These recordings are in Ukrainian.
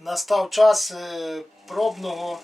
настав час е, пробного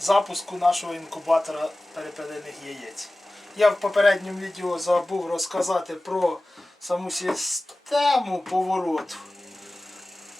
запуску нашого інкубатора перепелиних яєць. Я в попередньому відео забув розказати про саму систему повороту.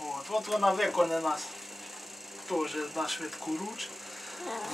От, от вона виконана теж на швидку руч.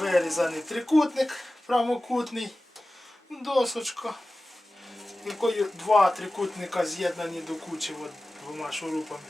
Вирізаний трикутник прямокутний, досочка, якою два трикутника з'єднані до кучі от, двома шурупами.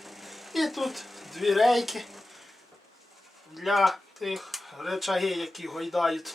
І тут дві рейки для тих речаги, які гойдають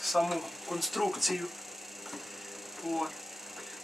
саму конструкцію.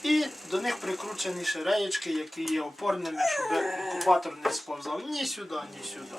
І до них прикручені ще які є опорними, щоб інкубатор не сповзав ні сюди, ні сюди.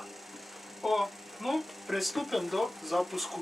О, ну, приступимо до запуску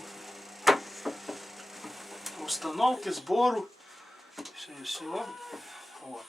установки, збору. Все все. От.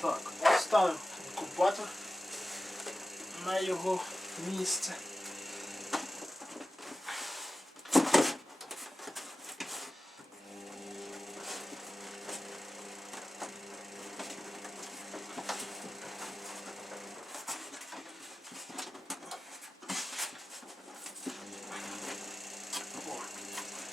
Так, ставимо інкубатор на його місце.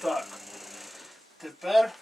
Так. Тепер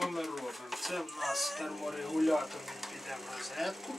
що ми робимо? Це в нас терморегулятор, він піде в розетку.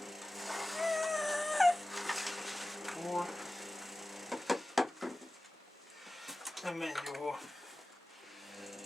Ми його.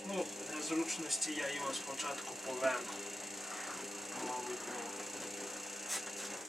Ну, для зручності я його спочатку поверну.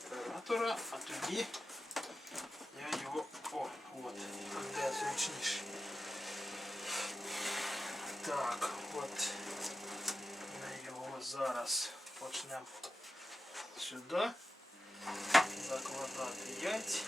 Оператора, а тоді я його... О, от, де зручніше. Так, от зараз почнемо сюди закладати яйця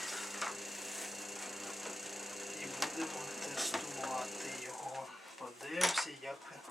і будемо тестувати його. Подивимося, як він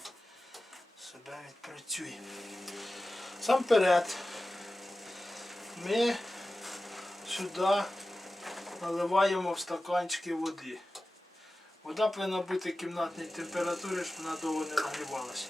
себе відпрацює. Сам перед ми сюди наливаємо в стаканчики води. Вода повинна бути кімнатної температури, щоб вона довго не нагрівалася.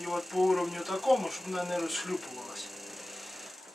І от по уровню такому, щоб вона не розшлюпувалася.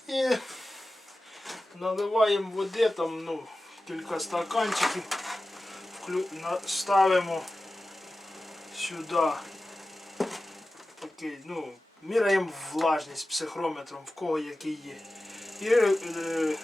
І наливаємо води, там ну, кілька стаканчиків, ставимо сюди такий, ну, міряємо влажність психрометром, в кого який є. І е,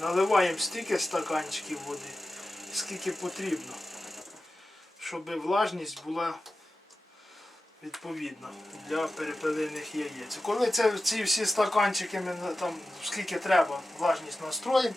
наливаємо стільки стаканчиків води, скільки потрібно щоб влажність була відповідна для перепелиних яєць. Коли це, ці всі стаканчики ми там скільки треба влажність настроїмо,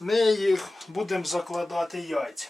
ми їх будемо закладати яйця.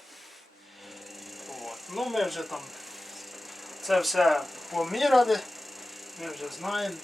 От. Ну ми вже там це все поміряли, ми вже знаємо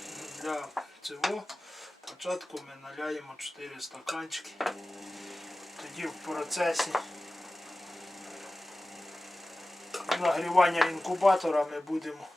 для цього. Спочатку ми наляємо 4 стаканчики. Тоді в процесі нагрівання інкубатора ми будемо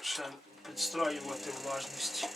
ще підстраювати влажність.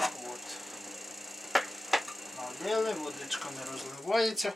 От. Налили, водичка не розливається.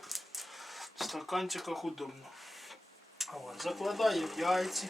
В стаканчиках удобно. От. Закладаємо яйці.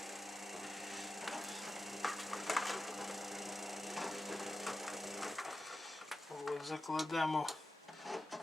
Закладемо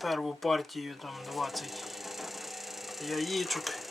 перву партію там 20 яєчок.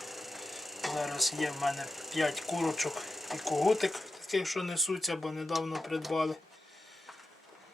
Зараз є в мене 5 курочок і когутик, таких, що несуться, бо недавно придбали.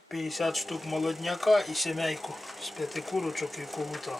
50 штук молодняка і сімейку з 5 курочок і когута.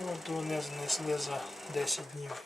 От вони знесли за 10 днів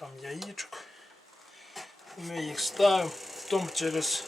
там яєчок. Ми їх ставимо, потім через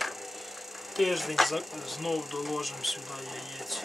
тиждень за- знов доложимо сюди яєць.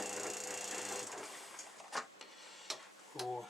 О.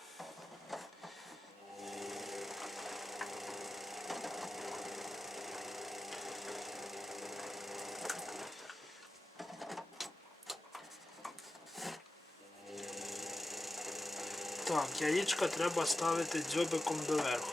Так, яєчка треба ставити дзьобиком доверху.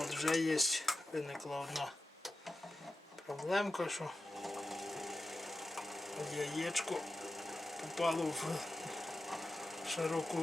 От вже є, виникла одна проблемка, що яєчко попало в широку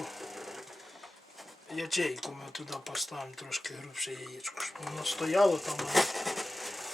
ячейку. Ми туди поставимо трошки грубше яєчко, щоб воно стояло там,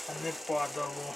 а не падало.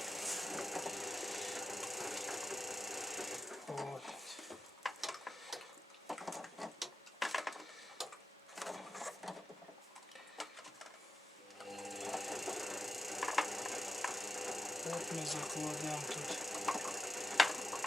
Так ми закладемо тут.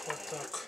Отак.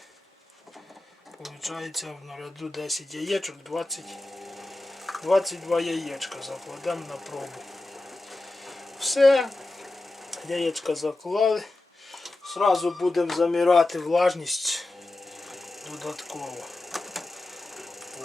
Получається в наряду 10 яєчок, 20, 22 яєчка закладемо на пробу. Все. Яєчка заклали. Сразу будемо заміряти влажність додатково. О.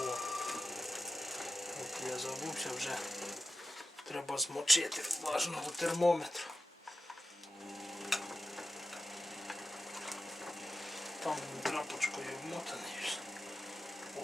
От я забувся вже. Треба змочити влажного термометра. Там він трапочкою вмотаний. О.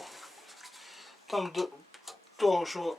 Там до того, що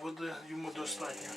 води йому достатньо.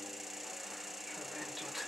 Щоб він тут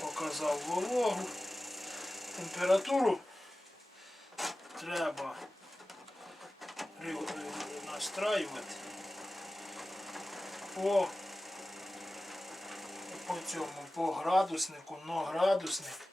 показав вологу. Температуру треба настраювати по, по цьому, по градуснику, но градусник,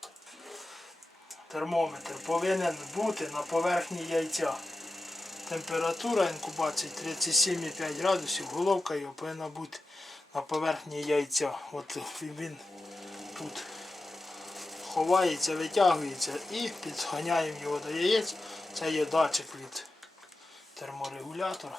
термометр повинен бути на поверхні яйця. Температура інкубації 37,5 градусів, головка його повинна бути на поверхні яйця. От він тут ховається, витягується і підганяємо його до яєць. Це є датчик від терморегулятора.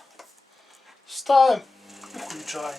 Ставимо і включаємо.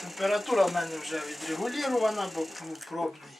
Температура в мене вже відрегулювана, бо пробний.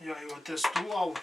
Я його тестував.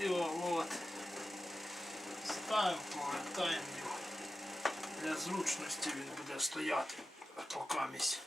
І от. Ставимо, повертаємо його. Для зручності він буде стояти покамість.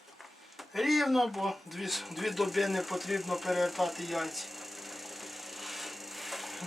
Рівно, бо дві, дві доби не потрібно перевертати яйця.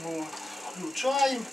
От. Включаємо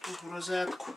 тут в розетку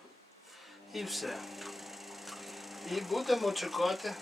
і все. І будемо чекати.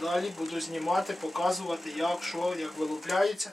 Далі буду знімати, показувати, як, що, як вилупляється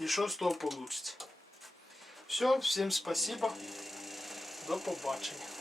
і що з того вийде. Все, всім спасибо. До побачення.